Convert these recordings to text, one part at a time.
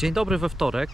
Dzień dobry we wtorek.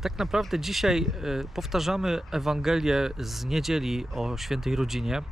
Tak naprawdę dzisiaj e, powtarzamy Ewangelię z niedzieli o świętej rodzinie,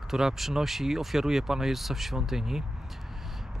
która przynosi i ofiaruje Pana Jezusa w świątyni.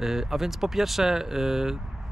E, A więc po pierwsze, e,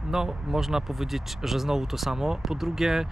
no, można powiedzieć, że znowu to samo. Po drugie,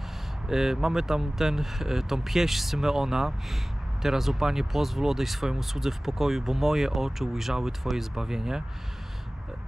mamy tam ten, tą pieśń Symeona. Teraz, o Panie, pozwól odejść swojemu słudze w pokoju, bo moje oczy ujrzały Twoje zbawienie.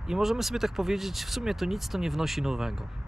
I możemy sobie tak powiedzieć, w sumie to nic to nie wnosi nowego.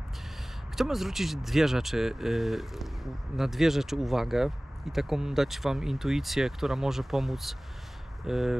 Chciałbym zwrócić dwie rzeczy, y, na dwie rzeczy uwagę i taką dać Wam intuicję, która może pomóc y,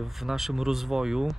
w naszym rozwoju.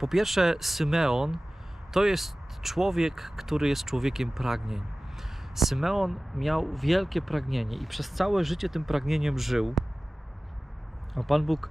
Po pierwsze, Symeon to jest człowiek, który jest człowiekiem pragnień. Symeon miał wielkie pragnienie i przez całe życie tym pragnieniem żył. A Pan Bóg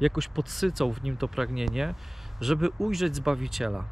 jakoś podsycał w nim to pragnienie, żeby ujrzeć Zbawiciela.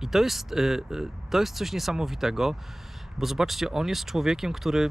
I to jest, y, y, to jest coś niesamowitego, bo zobaczcie, on jest człowiekiem, który,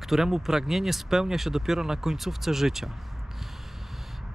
któremu pragnienie spełnia się dopiero na końcówce życia.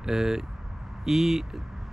Y, I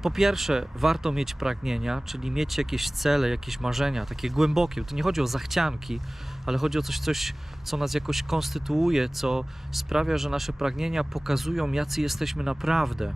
po pierwsze, warto mieć pragnienia, czyli mieć jakieś cele, jakieś marzenia, takie głębokie. To nie chodzi o zachcianki, ale chodzi o coś, coś, co nas jakoś konstytuuje, co sprawia, że nasze pragnienia pokazują, jacy jesteśmy naprawdę.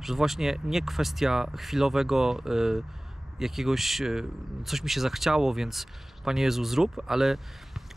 Że właśnie nie kwestia chwilowego y, jakiegoś, y, coś mi się zachciało, więc Panie Jezu zrób, ale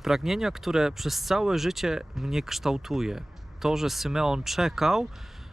pragnienia, które przez całe życie mnie kształtuje. To, że Symeon czekał,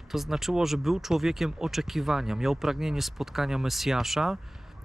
to znaczyło, że był człowiekiem oczekiwania, miał pragnienie spotkania Mesjasza.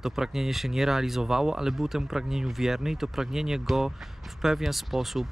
To pragnienie się nie realizowało, ale był temu pragnieniu wierny i to pragnienie go w pewien sposób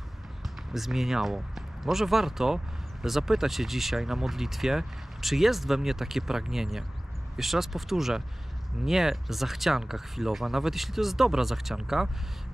zmieniało. Może warto zapytać się dzisiaj na modlitwie, czy jest we mnie takie pragnienie. Jeszcze raz powtórzę, nie zachcianka chwilowa, nawet jeśli to jest dobra zachcianka,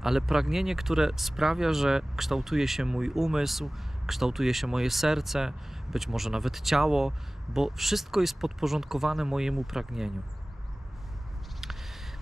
ale pragnienie, które sprawia, że kształtuje się mój umysł, kształtuje się moje serce, być może nawet ciało, bo wszystko jest podporządkowane mojemu pragnieniu.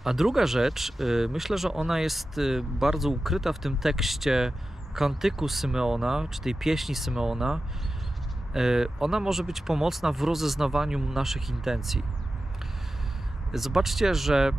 A druga rzecz, y, myślę, że ona jest y, bardzo ukryta w tym tekście kantyku Symeona, czy tej pieśni Symeona. Y, Ona może być pomocna w rozeznawaniu naszych intencji. Zobaczcie, że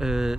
y,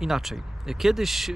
inaczej. Kiedyś y,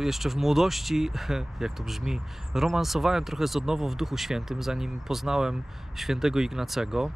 y, jeszcze w młodości, jak to brzmi, romansowałem trochę z odnową w Duchu Świętym, zanim poznałem świętego Ignacego.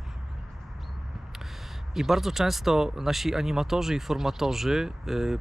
I bardzo często nasi animatorzy i formatorzy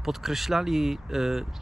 podkreślali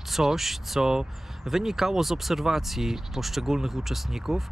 coś, co wynikało z obserwacji poszczególnych uczestników,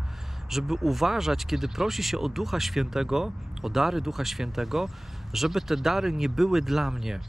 żeby uważać, kiedy prosi się o Ducha Świętego, o dary Ducha Świętego, żeby te dary nie były dla mnie.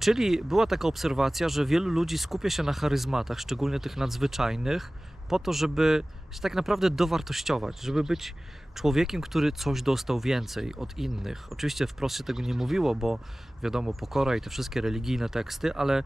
Czyli była taka obserwacja, że wielu ludzi skupia się na charyzmatach, szczególnie tych nadzwyczajnych, po to, żeby się tak naprawdę dowartościować, żeby być człowiekiem, który coś dostał więcej od innych. Oczywiście wprost się tego nie mówiło, bo wiadomo, pokora i te wszystkie religijne teksty, ale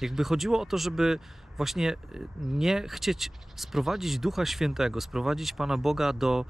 jakby chodziło o to, żeby właśnie y, nie chcieć sprowadzić Ducha Świętego, sprowadzić Pana Boga do,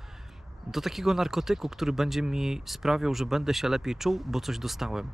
do takiego narkotyku, który będzie mi sprawiał, że będę się lepiej czuł, bo coś dostałem.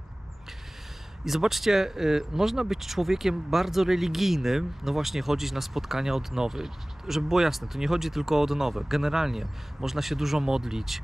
I zobaczcie, y, można być człowiekiem bardzo religijnym, no właśnie chodzić na spotkania odnowy. Żeby było jasne, to nie chodzi tylko o odnowę. Generalnie można się dużo modlić,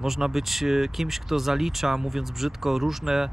można być y, kimś, kto zalicza, mówiąc brzydko, różne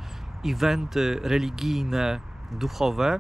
eventy religijne, duchowe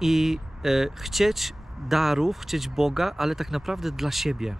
i y, chcieć darów, chcieć Boga, ale tak naprawdę dla siebie.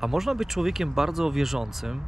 A można być człowiekiem bardzo wierzącym,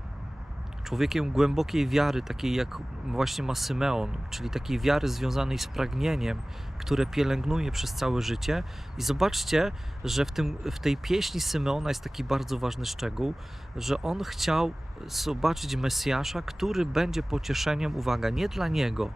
człowiekiem głębokiej wiary, takiej jak właśnie ma Symeon, czyli takiej wiary związanej z pragnieniem, które pielęgnuje przez całe życie. I zobaczcie, że w, tym, w tej pieśni Symeona jest taki bardzo ważny szczegół, że on chciał zobaczyć Mesjasza, który będzie pocieszeniem, uwaga, nie dla niego,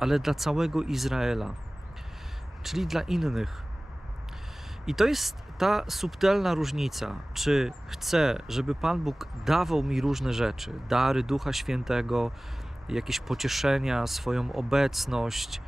ale dla całego Izraela, czyli dla innych. I to jest ta subtelna różnica, czy chcę, żeby Pan Bóg dawał mi różne rzeczy, dary Ducha Świętego, jakieś pocieszenia, swoją obecność,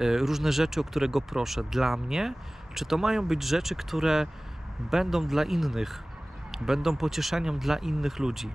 y, różne rzeczy, o które Go proszę dla mnie, czy to mają być rzeczy, które będą dla innych, będą pocieszeniem dla innych ludzi.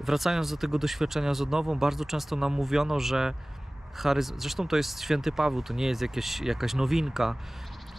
Wracając do tego doświadczenia z odnową, bardzo często nam mówiono, że charyzm, zresztą to jest święty Paweł, to nie jest jakieś, jakaś nowinka,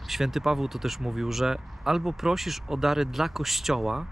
Święty Paweł to też mówił, że albo prosisz o dary dla Kościoła,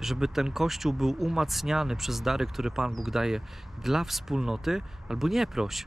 żeby ten Kościół był umacniany przez dary, które Pan Bóg daje dla wspólnoty, albo nie proś,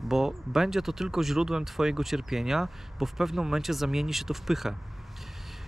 bo będzie to tylko źródłem Twojego cierpienia, bo w pewnym momencie zamieni się to w pychę.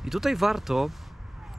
I tutaj warto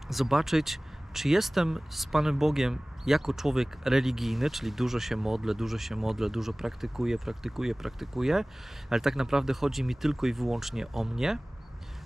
zobaczyć, czy jestem z Panem Bogiem jako człowiek religijny, czyli dużo się modlę, dużo się modlę, dużo praktykuję, praktykuję, praktykuję, ale tak naprawdę chodzi mi tylko i wyłącznie o mnie.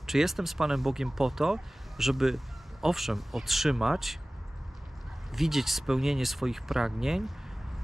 Czy jestem z Panem Bogiem po to, żeby owszem, otrzymać, widzieć spełnienie swoich pragnień,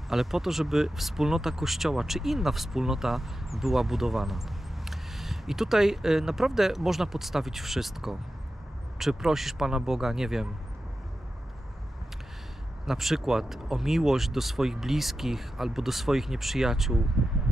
ale po to, żeby wspólnota Kościoła czy inna wspólnota była budowana. I tutaj y, naprawdę można podstawić wszystko. Czy prosisz Pana Boga, nie wiem, na przykład o miłość do swoich bliskich albo do swoich nieprzyjaciół?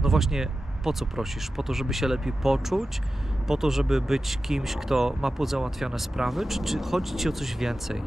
No właśnie, po co prosisz? Po to, żeby się lepiej poczuć? Po to, żeby być kimś, kto ma pozałatwiane sprawy? Czy, czy chodzi ci o coś więcej?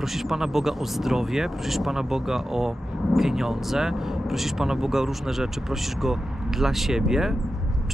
prosisz Pana Boga o zdrowie, prosisz Pana Boga o pieniądze, prosisz Pana Boga o różne rzeczy, prosisz Go dla siebie,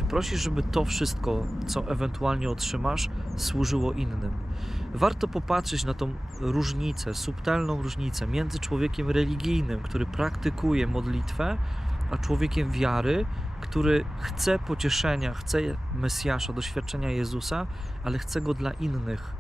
prosisz, żeby to wszystko, co ewentualnie otrzymasz, służyło innym? Warto popatrzeć na tą różnicę, subtelną różnicę między człowiekiem religijnym, który praktykuje modlitwę, a człowiekiem wiary, który chce pocieszenia, chce Mesjasza, doświadczenia Jezusa, ale chce go dla innych.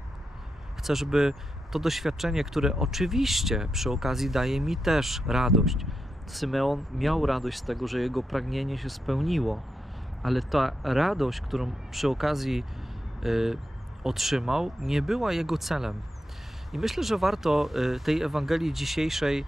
Chce, żeby to doświadczenie, które oczywiście przy okazji daje mi też radość. Symeon miał radość z tego, że jego pragnienie się spełniło, ale ta radość, którą przy okazji y, otrzymał, nie była jego celem. I myślę, że warto y, tej Ewangelii dzisiejszej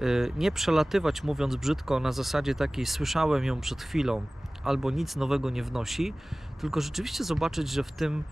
y, nie przelatywać, mówiąc brzydko, na zasadzie takiej słyszałem ją przed chwilą, albo nic nowego nie wnosi, tylko rzeczywiście zobaczyć, że w tym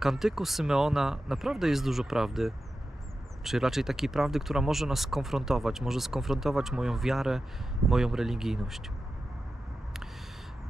kantyku Symeona naprawdę jest dużo prawdy, czy raczej takiej prawdy, która może nas skonfrontować, może skonfrontować moją wiarę, moją religijność.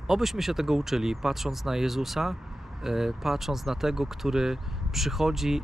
Obyśmy się tego uczyli, patrząc na Jezusa, e, patrząc na tego, który przychodzi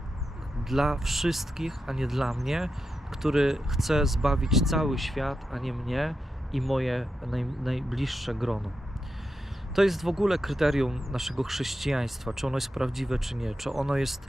dla wszystkich, a nie dla mnie, który chce zbawić cały świat, a nie mnie i moje naj, najbliższe grono. To jest w ogóle kryterium naszego chrześcijaństwa, czy ono jest prawdziwe, czy nie, czy ono jest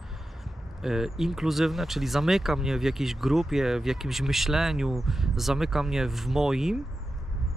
e, inkluzywne, czyli zamyka mnie w jakiejś grupie, w jakimś myśleniu, zamyka mnie w moim,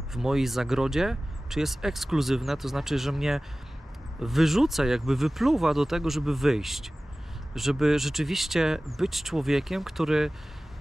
w mojej zagrodzie, czy jest ekskluzywne, to znaczy, że mnie wyrzuca, jakby wypluwa do tego, żeby wyjść, żeby rzeczywiście być człowiekiem, który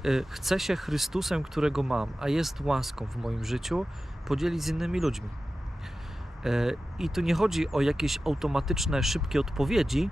y, chce się Chrystusem, którego mam, a jest łaską w moim życiu, podzielić z innymi ludźmi. Y, I tu nie chodzi o jakieś automatyczne, szybkie odpowiedzi,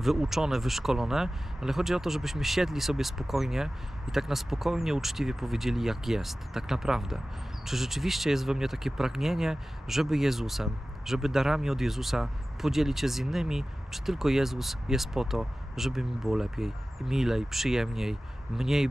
wyuczone, wyszkolone, ale chodzi o to, żebyśmy siedli sobie spokojnie i tak na spokojnie, uczciwie powiedzieli, jak jest, tak naprawdę. Czy rzeczywiście jest we mnie takie pragnienie, żeby Jezusem, żeby darami od Jezusa podzielić się z innymi, czy tylko Jezus jest po to, żeby mi było lepiej, milej, przyjemniej, mniej, e,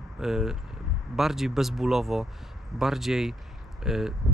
bardziej bezbólowo, bardziej e,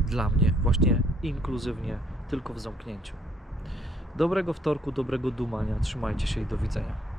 dla mnie, właśnie inkluzywnie, tylko w zamknięciu. Dobrego wtorku, dobrego dumania. Trzymajcie się i do widzenia.